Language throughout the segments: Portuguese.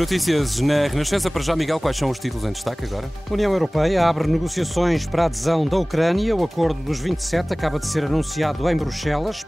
Notícias na Renascença. Para já, Miguel, quais são os títulos em destaque agora? União Europeia abre negociações para a adesão da Ucrânia. O acordo dos 27 acaba de ser anunciado em Bruxelas.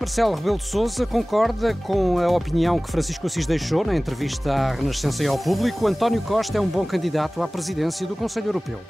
Marcelo Rebelo de Sousa concorda com a opinião que Francisco Assis deixou na entrevista à Renascença e ao público. António Costa é um bom candidato à presidência do Conselho Europeu.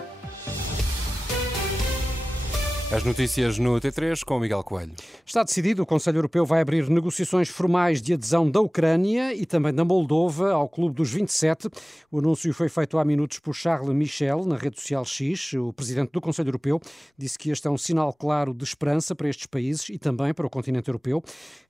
As notícias no T3 com Miguel Coelho. Está decidido, o Conselho Europeu vai abrir negociações formais de adesão da Ucrânia e também da Moldova ao Clube dos 27. O anúncio foi feito há minutos por Charles Michel na rede social X. O presidente do Conselho Europeu disse que este é um sinal claro de esperança para estes países e também para o continente europeu.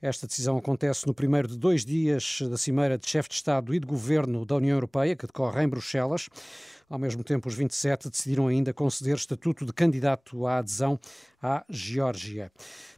Esta decisão acontece no primeiro de dois dias da Cimeira de Chefe de Estado e de Governo da União Europeia, que decorre em Bruxelas. Ao mesmo tempo, os 27 decidiram ainda conceder estatuto de candidato à adesão à Geórgia.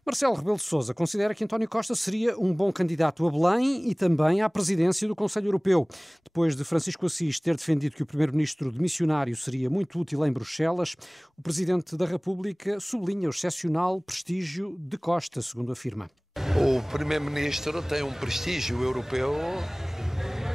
Marcelo Rebelo de Sousa considera que António Costa seria um bom candidato a Belém e também à presidência do Conselho Europeu. Depois de Francisco Assis ter defendido que o primeiro-ministro de missionário seria muito útil em Bruxelas, o presidente da República sublinha o excepcional prestígio de Costa, segundo afirma. O primeiro-ministro tem um prestígio europeu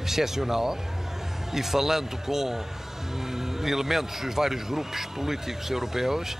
excepcional e falando com elementos dos vários grupos políticos europeus,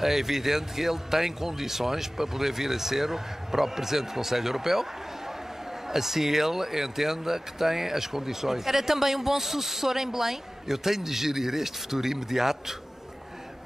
é evidente que ele tem condições para poder vir a ser o próprio Presidente do Conselho Europeu. Assim ele entenda que tem as condições. Era também um bom sucessor em Belém? Eu tenho de gerir este futuro imediato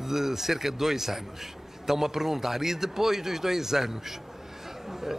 de cerca de dois anos. Estão-me a perguntar, e depois dos dois anos,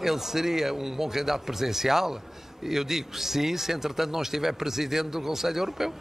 ele seria um bom candidato presidencial? Eu digo sim, se entretanto não estiver Presidente do Conselho Europeu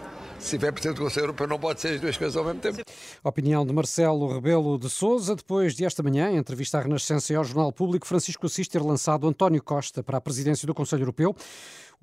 se tiver Presidente do Conselho Europeu, não pode ser as duas coisas ao mesmo tempo. Opinião de Marcelo Rebelo de Souza, depois de esta manhã, em entrevista à Renascença e ao Jornal Público, Francisco Assis ter lançado António Costa para a presidência do Conselho Europeu.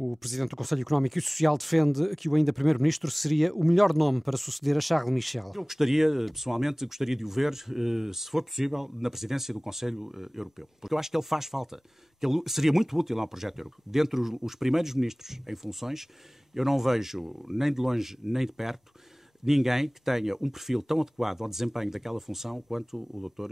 O Presidente do Conselho Económico e Social defende que o ainda Primeiro-Ministro seria o melhor nome para suceder a Charles Michel. Eu gostaria, pessoalmente, gostaria de o ver, eh, se for possível, na presidência do Conselho eh, Europeu. Porque eu acho que ele faz falta, que ele seria muito útil ao projeto europeu. Dentre os primeiros ministros em funções, eu não vejo, nem de longe nem de perto, ninguém que tenha um perfil tão adequado ao desempenho daquela função quanto o Dr.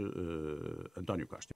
Uh, António Costa.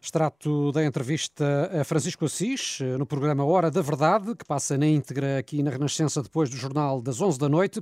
Extrato da entrevista a Francisco Assis, no programa Hora da Verdade, que passa na íntegra aqui na Renascença depois do jornal das 11 da noite,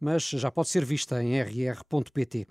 mas já pode ser vista em rr.pt.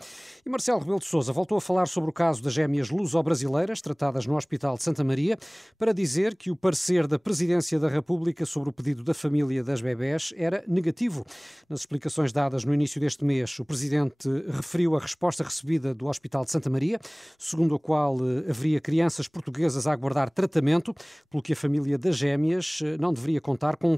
E Marcelo Rebelo de Sousa voltou a falar sobre o caso das gêmeas luso-brasileiras tratadas no Hospital de Santa Maria, para dizer que o parecer da Presidência da República sobre o pedido da família das bebés era negativo. Nas explicações dadas no início deste mês, o Presidente referiu a resposta recebida do Hospital de Santa Maria, segundo a qual eh, haveria crianças portuguesas a aguardar tratamento, pelo que a família das gêmeas eh, não deveria contar com um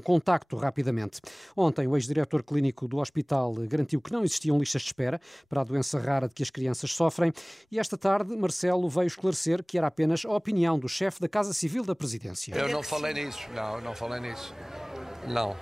contacto rapidamente. Ontem, o ex-diretor clínico do hospital garantiu que não existiam listas de espera para a doença rara de que as crianças sofrem e esta tarde Marcelo veio esclarecer que era apenas a opinião do chefe da Casa Civil da Presidência. Eu não falei nisso, não, não falei nisso. Não.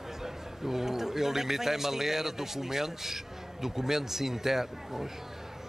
Eu, eu limitei-me a ler documentos, documentos internos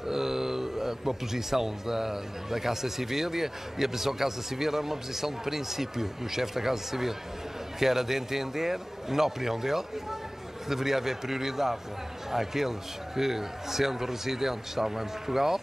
uh, com a posição da, da Casa Civil e a, e a posição da Casa Civil era uma posição de princípio do chefe da Casa Civil, que era de entender, na opinião dele, que deveria haver prioridade àqueles que, sendo residentes, estavam em Portugal.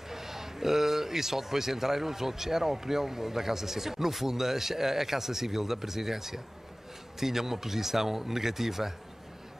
Uh, e só depois entrarem os outros. Era a opinião da Casa Civil. No fundo, a, a Casa Civil da Presidência tinha uma posição negativa,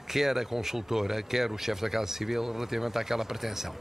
quer a consultora, quer o chefe da Casa Civil, relativamente àquela pretensão.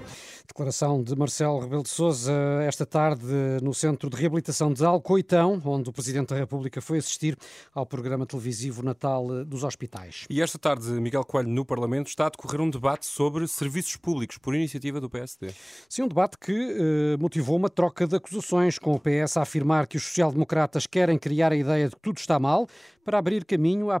Declaração de Marcelo Rebelo de Sousa esta tarde no Centro de Reabilitação de Alcoitão, onde o Presidente da República foi assistir ao programa televisivo Natal dos Hospitais. E esta tarde, Miguel Coelho, no Parlamento, está a decorrer um debate sobre serviços públicos, por iniciativa do PSD. Sim, um debate que eh, motivou uma troca de acusações, com o PS a afirmar que os social-democratas querem criar a ideia de que tudo está mal, para abrir caminho à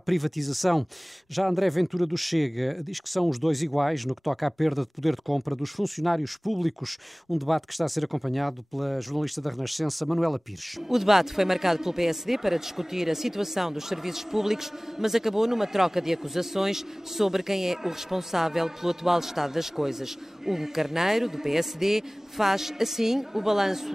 privatização. Já André Ventura do Chega diz que são os dois iguais no que toca à perda de poder de compra dos funcionários públicos, um debate que está a ser acompanhado pela jornalista da Renascença, Manuela Pires. O debate foi marcado pelo PSD para discutir a situação dos serviços públicos, mas acabou numa troca de acusações sobre quem é o responsável pelo atual estado das coisas. Hugo Carneiro, do PSD, faz assim o balanço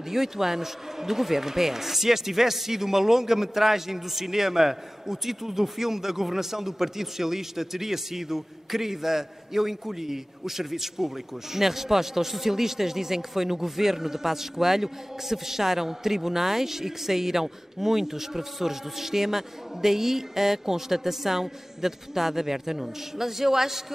de oito anos do governo PS. Se este tivesse sido uma longa-metragem do cinema, o título do filme da governação do Partido Socialista teria sido Querida, eu encolhi os serviços públicos. Na resposta, os socialistas dizem que foi no governo de Passos Coelho que se fecharam tribunais e que saíram muitos professores do sistema, daí a constatação da deputada Berta Nunes. Mas eu acho que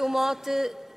o mote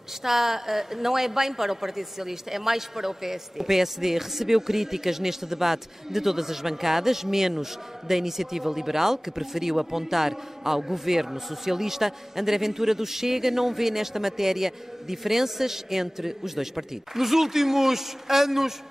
está, eh, não é bem para o Partido Socialista, é mais para o PSD. O PSD recebeu críticas neste debate de todas as bancadas, menos da Iniciativa Liberal, que preferiu apontar ao governo socialista. André Ventura do Chega não vê nesta matéria diferenças entre os dois partidos. Nos últimos anos,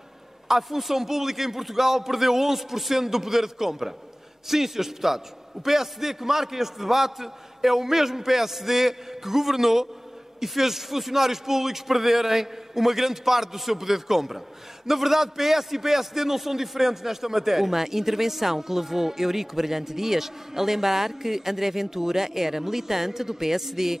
a função pública em Portugal perdeu 11% do poder de compra. Sim, senhores deputados, o PSD que marca este debate é o mesmo PSD que governou e fez os funcionários públicos perderem uma grande parte do seu poder de compra. Na verdade, PS e PSD não são diferentes nesta matéria. Uma intervenção que levou Eurico Brilhante Dias a lembrar que André Ventura era militante do PSD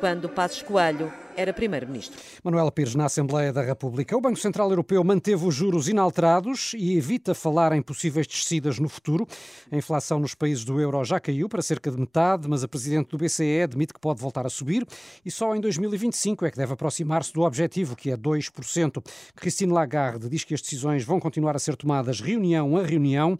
quando Passos Coelho era primeiro-ministro. Manuela Pires, na Assembleia da República. O Banco Central Europeu manteve os juros inalterados e evita falar em possíveis descidas no futuro. A inflação nos países do euro já caiu para cerca de metade, mas a presidente do BCE admite que pode voltar a subir e só em 2025 é que deve aproximar-se do objetivo, que é 2%. Christine Lagarde diz que as decisões vão continuar a ser tomadas reunião a reunião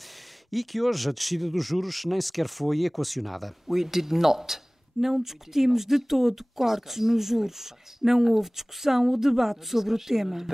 e que hoje a descida dos juros nem sequer foi equacionada. We did not não discutimos de todo cortes nos juros. Não houve discussão ou debate sobre o tema.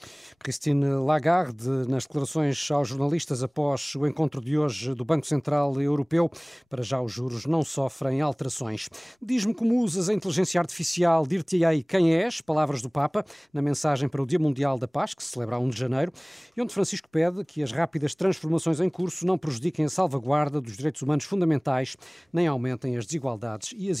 Christine Lagarde, nas declarações aos jornalistas após o encontro de hoje do Banco Central Europeu, para já os juros não sofrem alterações. Diz-me como usas a inteligência artificial, dir-te-ei quem és, palavras do Papa, na mensagem para o Dia Mundial da Paz, que se celebra a 1 de janeiro, e onde Francisco pede que as rápidas transformações em curso não prejudiquem a salvaguarda dos direitos humanos fundamentais, nem aumentem as desigualdades e as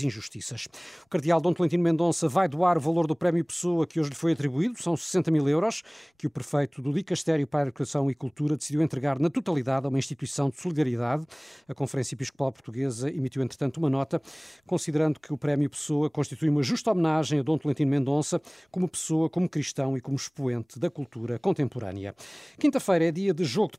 injustiças. O cardeal Dom Tolentino Mendonça vai doar o valor do prémio Pessoa que hoje lhe foi atribuído, são 60 mil euros, que o prefeito do Dicastério para a Educação e Cultura decidiu entregar na totalidade a uma instituição de solidariedade. A Conferência Episcopal Portuguesa emitiu, entretanto, uma nota considerando que o Prémio Pessoa constitui uma justa homenagem a Dom Tolentino Mendonça como pessoa, como cristão e como expoente da cultura contemporânea. Quinta-feira é dia de Jogo de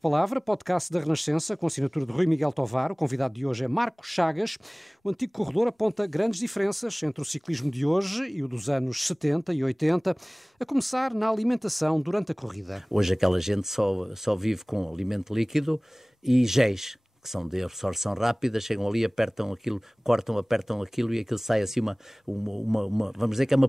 Palavra, podcast da Renascença, com assinatura de Rui Miguel Tovar. O convidado de hoje é Marco Chagas. O antigo corredor aponta grandes diferenças entre o ciclismo de hoje e o dos anos 70 e 80, a começar na alimentação durante a corrida. Hoje aquela gente só, só vive com alimento líquido e géis que são de absorção rápida, chegam ali, apertam aquilo, cortam, apertam aquilo e aquilo sai assim uma, uma, uma, uma vamos dizer que é uma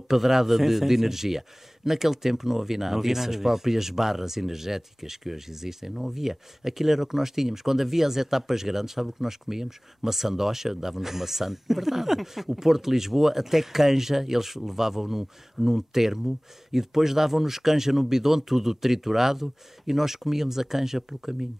pedrada sim, de, sim, de, energia. Naquele tempo não havia nada não havia disso, nada as próprias barras energéticas que hoje existem, não havia. Aquilo era o que nós tínhamos. Quando havia as etapas grandes, sabe o que nós comíamos? Uma sandocha, davam-nos uma sand... verdade. O Porto de Lisboa, até canja, eles levavam num, num termo e depois davam-nos canja no bidão, tudo triturado, e nós comíamos a canja pelo caminho.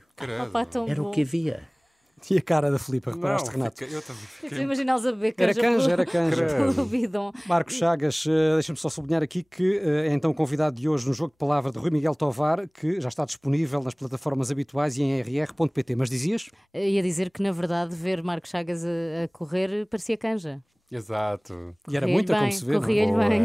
Era o que havia. E a cara da Filipa, reparaste, não, Renato? Fica, eu também fiquei... imaginá-los a beber canja. Era canja, era canja. Pelo bidon. Marcos Chagas, uh, deixa-me só sublinhar aqui que uh, é então convidado de hoje no Jogo de Palavra de Rui Miguel Tovar, que já está disponível nas plataformas habituais e em rr.pt. Mas dizias? Uh, ia dizer que, na verdade, ver Marcos Chagas a, a correr parecia canja. Exato. E era muito como se vê. Corria-lhe bem.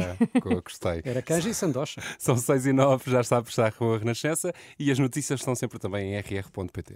Gostei. Era canja e sandocha. São 6 e 9, já está a prestar com a Renascença e as notícias estão sempre também em rr.pt.